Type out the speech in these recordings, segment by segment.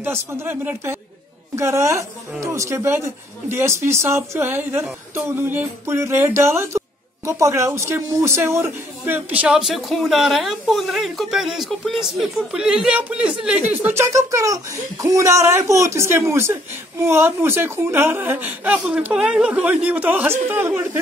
दस पंद्रह मिनट पे आया तो उसके बाद डीएसपी साहब जो है इधर तो उन्होंने पूरे रेड डाला तो को पकड़ा, उसके मुँह से और पेशाब से खून आ रहा है। बोल रहे हैं, इनको पहले इसको पुलिस में पुलिस लिया, पुलिस लेकिन इसको चेकअप करा खून आ रहा है बहुत इसके मुँह से। मुँह, हाथ, मुँह से खून आ रहा है। आप कोई नहीं बताओ, अस्पताल बढ़ते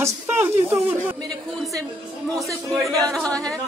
अस्पताल नहीं तो मेरे खून से मुँह से खून आ रहा है।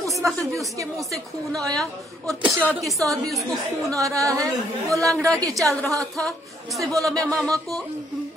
उस वक्त भी उसके मुँह से खून आया और पेशाब के साथ भी उसको खून आ रहा है। वो लंगड़ा के चल रहा था। उसने बोला, मैं मामा को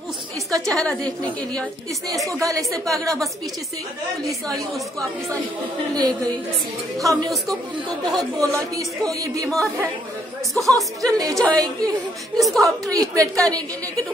उस, इसका चेहरा देखने के लिए इसने इसको गले से पकड़ा, बस पीछे से पुलिस आई उसको अपने साथ ले गई। हमने उसको, उनको बहुत बोला कि इसको ये बीमार है, इसको हॉस्पिटल ले जाएँगे, इसको हम ट्रीटमेंट करेंगे, लेकिन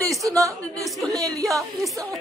नहीं सुना उन्होंने इसको ले लिया अपने साथ।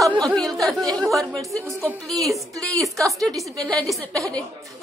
हम अपील करते हैं गवर्नमेंट से उसको प्लीज़ प्लीज़ कस्टडी से लेने से पहले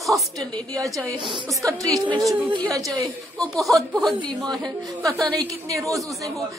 हॉस्पिटल ले लिया जाए। उसका ट्रीटमेंट शुरू किया जाए। वो बहुत बहुत बीमार है। पता नहीं कितने रोज उसे वो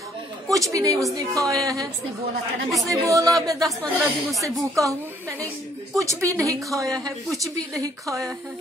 कुछ भी नहीं उसने खाया है। उसने बोला था ना उसने बोला मैं दस पंद्रह दिन उससे भूखा हूँ। मैंने कुछ भी नहीं खाया है कुछ भी नहीं खाया है।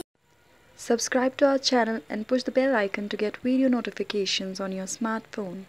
Subscribe to our channel and push the bell icon to get video notifications on your smartphone.